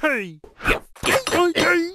Hey. Okay.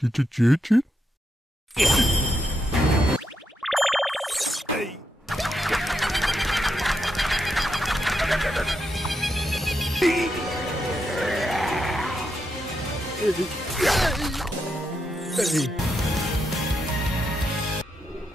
Ch-ch-ch-ch.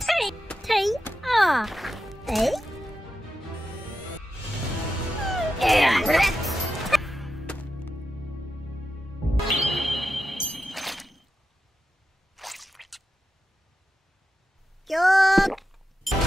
Hey. Hey. Ah. きょうきょう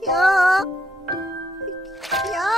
きょうきょう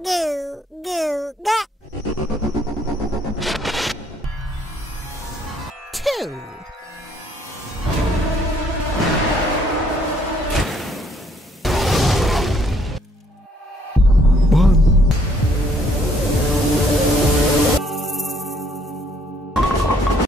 グーグーが。two.